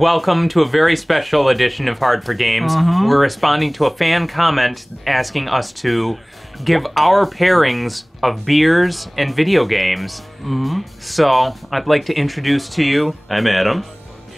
Welcome to a very special edition of Hard for Games. Uh-huh. We're responding to a fan comment asking us to give our pairings of beers and video games. Mm-hmm. So I'd like to introduce to you I'm Adam.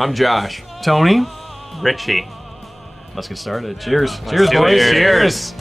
I'm Josh. Tony, Richie. let's get started. Cheers. Cheers, do boys. it. Cheers.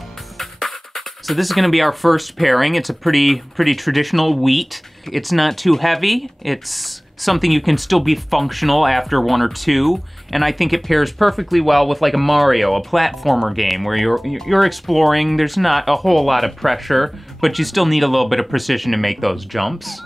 So this is going to be our first pairing. It's a pretty pretty traditional wheat. It's not too heavy. It's something you can still be functional after one or two, and I think it pairs perfectly well with like a Mario, a platformer game where you're you're exploring. There's not a whole lot of pressure, but you still need a little bit of precision to make those jumps.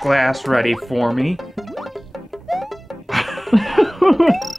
Glass ready for me.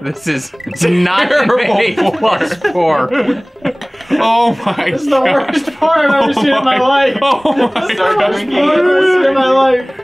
This is not an A plus four. Oh my god. This is the worst part oh I've ever seen in my life. Oh my This is the worst part I've ever seen in my life.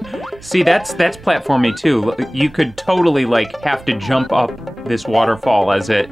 See, that's that's platformy too. You could totally like have to jump up this waterfall as it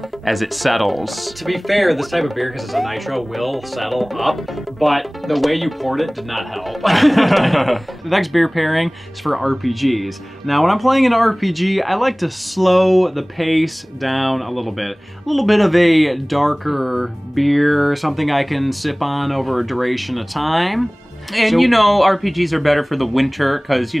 as it settles. To be fair, this type of beer, because it's a nitro, will settle up, but the way you poured it did not help. the next beer pairing is for RPGs. Now, when I'm playing an RPG, I like to slow the pace down a little bit. A little bit of a darker beer, something I can sip on over a duration of time. And So- you know, RPGs are better for the winter because you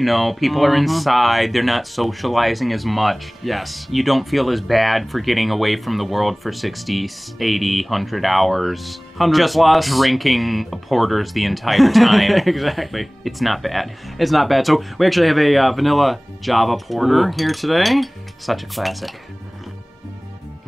know people are inside. They're not socializing as much. Yes. You don't feel as bad for getting away from the world for 60, 80, 100 hours. 100 just plus. drinking porters the entire time. exactly. it's not bad. It's not bad. So we actually have a uh, vanilla Java porter Ooh. here today. Such a classic.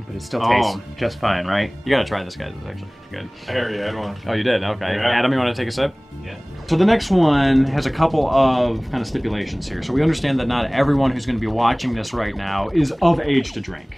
But it still Oh. just fine, right? You gotta try this, guys. It's actually good. I already had one. Oh, you did? Okay. Yeah. Adam, you want to take a sip? Yeah. So the next one has a couple of kind of stipulations here. So we understand that not everyone who's going to be watching this right now is of age to drink,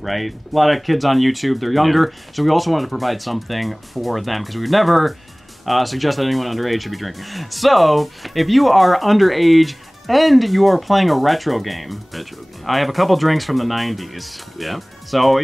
right? A lot of kids on YouTube, they're younger. So we also wanted to provide something for them because we would never uh, suggest that anyone underage should be drinking. So if you are underage and you are playing a retro game, Retro game. I have a couple drinks from the 90s. Yeah. So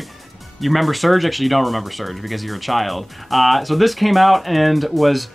you remember Surge? Actually, you don't remember Surge because you're a child. Uh, so this came out and was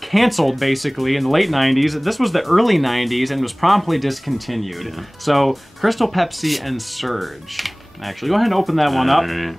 canceled basically in the late 90s. This was the early 90s and was promptly discontinued. So Crystal Pepsi and Surge. Actually, go ahead and open that one up.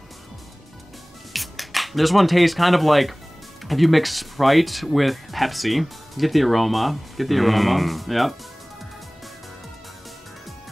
This one tastes kind of like if you mix Sprite with Pepsi. Get the aroma. Get the aroma. Yep.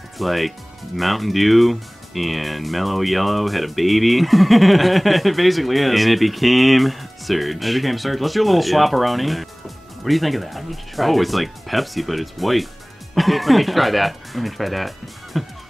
It's like Mountain Dew and Mellow Yellow had a baby, it basically is. and it became Surge. It became Surge. Let's do a little Yeah. swapperoni. Alright. What do you think of that? Oh, it's like Pepsi, but it's white. Let me try that. Let me try that.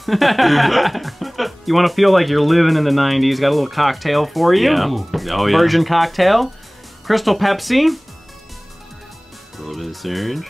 You want to feel like you're living in the 90s. Got a little cocktail for you. Yeah. Oh yeah. Virgin cocktail. Crystal Pepsi. A little bit of Surge.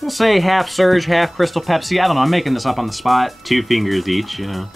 We'll say half Surge, half Crystal Pepsi. I don't know. I'm making this up on the spot. Two fingers each, you know.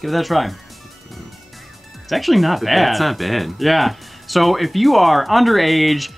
Give that a try. It's actually not bad. It's not bad. Yeah. So if you are underage,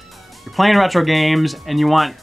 you're playing retro games, and you want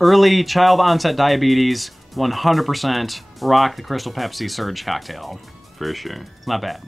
early child onset diabetes, 100% rock the Crystal Pepsi Surge cocktail. For sure. It's not bad.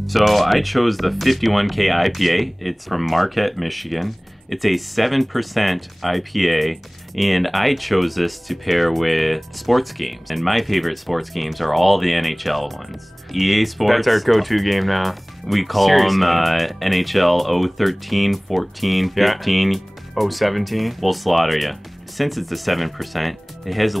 So I chose the 51K IPA. It's from Marquette, Michigan. It's a 7% IPA, and I chose this to pair with sports games. And my favorite sports games are all the NHL ones. EA Sports. That's our go-to game now. We call Seriously. them uh, NHL 013, 14, Yeah. 15. 017. We'll slaughter you. Since it's a 7%, it has a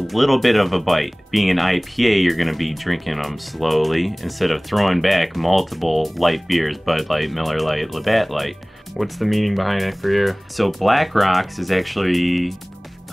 little bit of a bite. Being an IPA, you're going to be drinking them slowly instead of throwing back multiple light beers Bud Light, Miller Lite, Labatt Light. What's the meaning behind it for you? So Black Rocks is actually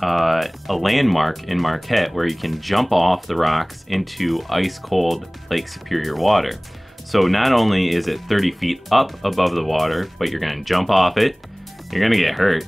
uh, a landmark in Marquette where you can jump off the rocks into ice cold Lake Superior water. So not only is it 30 feet up above the water, but you're gonna jump off it, you're gonna get hurt,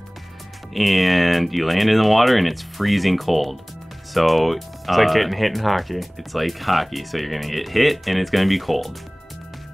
and you land in the water and it's freezing cold. So It's like uh, getting hit in hockey. It's like hockey, so you're gonna get hit and it's gonna be cold.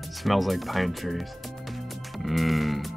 smells like pine trees. Mm.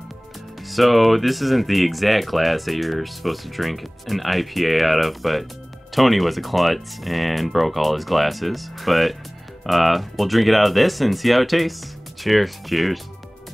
So this isn't the exact glass that you're supposed to drink an IPA out of, but Tony was a klutz and broke all his glasses. But uh, we'll drink it out of this and see how it tastes. Cheers. Cheers.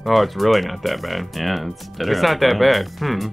Oh, it's really not that bad. Yeah, it's better. It's not that bad. Hmm.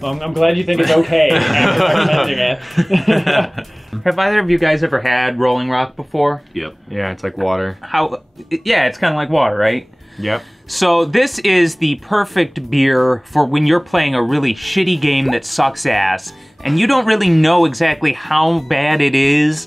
Well, I'm, I'm glad you think it's okay after recommending it. Have either of you guys ever had Rolling Rock before? Yep. Yeah, it's like water. How? Yeah, it's kind of like water, right? Yep. So this is the perfect beer for when you're playing a really shitty game that sucks ass and you don't really know exactly how bad it is.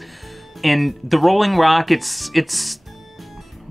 And the Rolling Rock, it's it's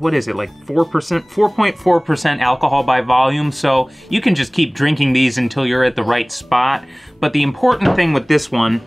what is it like four percent, four point four percent alcohol by volume. So you can just keep drinking these until you're at the right spot. But the important thing with this one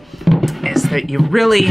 is that you really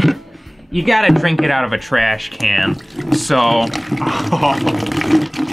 you gotta drink it out of a trash can. So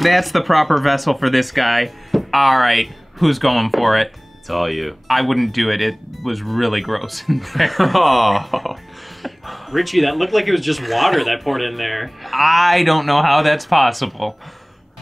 that's the proper vessel for this guy. All right, who's going for it? It's all you. I wouldn't do it. It was really gross in there. Oh. Richie, that looked like it was just water that poured in there. I don't know how that's possible.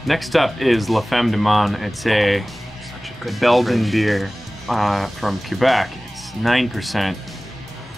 Next up is La Fin du Monde. It's a such a good Belgian beer uh, from Quebec. It's nine percent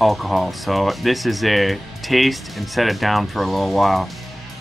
alcohol. So this is a taste and set it down for a little while.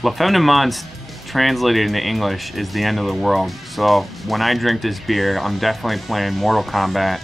La Fin du Monde's translated into English is the end of the world. So when I drink this beer, I'm definitely playing Mortal Kombat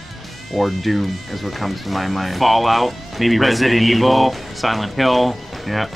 or Doom is what comes to my mind. Fallout, Maybe Resident, Resident Evil, Evil. Silent Hill, Yeah.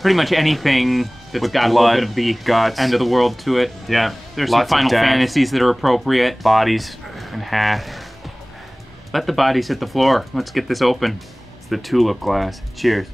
pretty much anything that's With got a little bit of the guts. end of the world to it. Yeah. There's Lots some of Final death, Fantasies that are appropriate. Bodies in half. Let the bodies hit the floor. Let's get this open. It's the tulip glass. Cheers.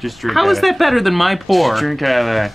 Just drink How out is of- that better than my pour? Drink out of that.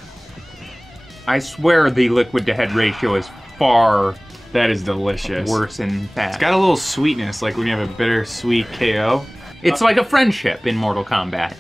I swear the liquid to head ratio is far That is delicious. worse in fat. It's got a little sweetness, like when you have a bitter sweet KO. It's like a friendship in Mortal Kombat.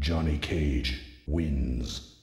Johnny Cage wins.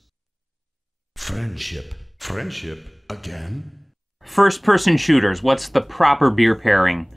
Friendship. Friendship again? First person shooters, what's the proper beer pairing?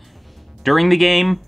During the game,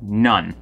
none.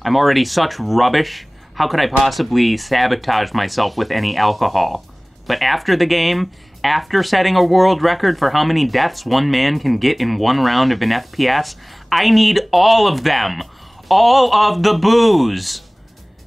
I'm already such rubbish. How could I possibly sabotage myself with any alcohol? But after the game, after setting a world record for how many deaths one man can get in one round of an FPS, I need all of them. All of the booze.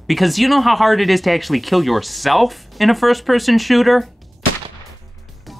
Because you know how hard it is to actually kill yourself in a first person shooter?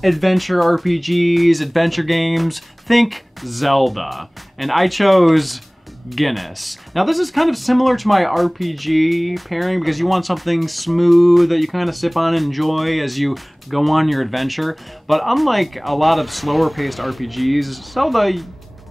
adventure RPGs, adventure games, think Zelda. And I chose Guinness. Now this is kind of similar to my RPG pairing because you want something smooth that you kind of sip on and enjoy as you go on your adventure. But unlike a lot of slower paced RPGs, Zelda,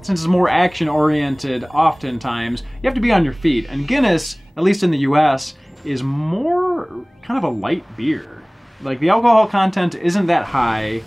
since it's more action oriented oftentimes, you have to be on your feet. And Guinness, at least in the US, is more kind of a light beer. Like the alcohol content isn't that high.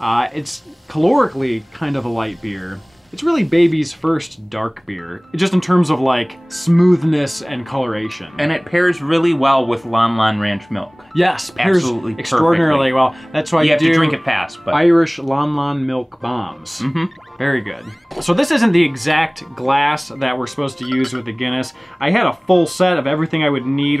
Uh, it's calorically kind of a light beer. It's really baby's first dark beer, just in terms of like smoothness and coloration. And it pairs really well with Lon Lon Ranch milk. yes, pairs absolutely extraordinarily perfectly. well. That's why You you, have do to drink it fast, but Irish Lon Lon milk bombs. Mm-hmm. Very good. So this isn't the exact glass that we're supposed to use with the Guinness. I had a full set of everything I would need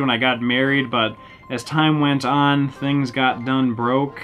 when I got married, but as time went on, things got done broke.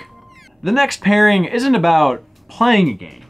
The next pairing isn't about playing a game.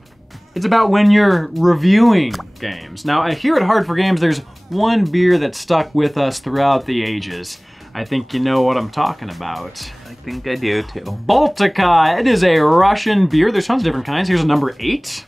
It's about when you're reviewing games. Now, here at Hard for Games, there's one beer that stuck with us throughout the ages. I think you know what I'm talking about. I think I do too. Baltika. It is a Russian beer. There's tons of different kinds. Here's a number eight.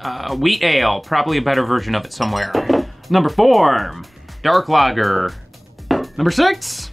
Uh, wheat ale, probably a better version of it somewhere. Number four. Dark lager, Number six.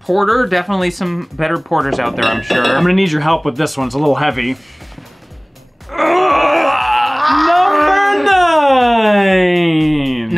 porter, definitely some better porters out there, I'm sure. I'm gonna need your help with this one. It's a little heavy.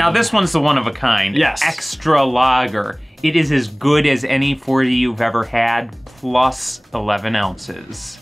Now this one's the one of a kind. Yes. Extra lager. It is as good as any 40 you've ever had, plus 11 ounces.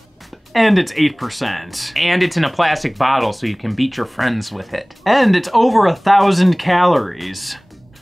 And it's 8%. And it's in a plastic bottle, so you can beat your friends with it. And it's over a thousand calories.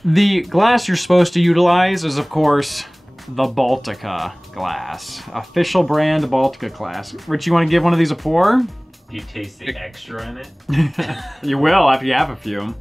The glass you're supposed to utilize is, of course, the Baltika glass. Official brand Baltika glass. Rich, you want to give one of these a pour? Do you taste the extra in it? You will after you have a few.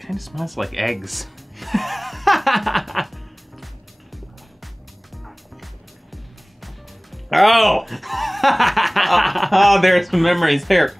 Kind of smells like eggs. oh! oh, there's some memories there.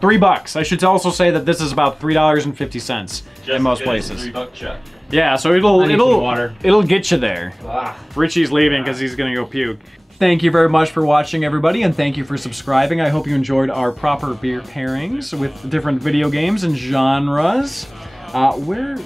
Three bucks. I should also say that this is about three dollars and fifty cents in most places. buck chuck. Yeah, so it'll it'll water. it'll get you there. Ah. Richie's leaving because he's gonna go puke. Thank you very much for watching, everybody, and thank you for subscribing. I hope you enjoyed our proper beer pairings with different video games and genres. Uh, where,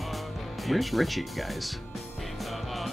where's Richie, guys?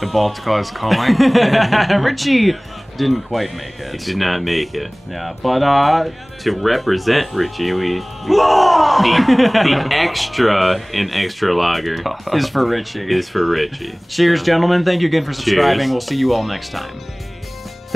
The Baltika is calling. Richie didn't quite make it. He did not make it. Yeah, but uh, To represent Richie, we, we the, the extra in extra lager is for Richie. is for Richie. Cheers, gentlemen. Thank you again for subscribing. Cheers. We'll see you all next time.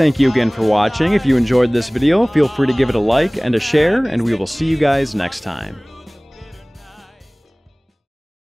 Thank you again for watching. If you enjoyed this video, feel free to give it a like and a share, and we will see you guys next time.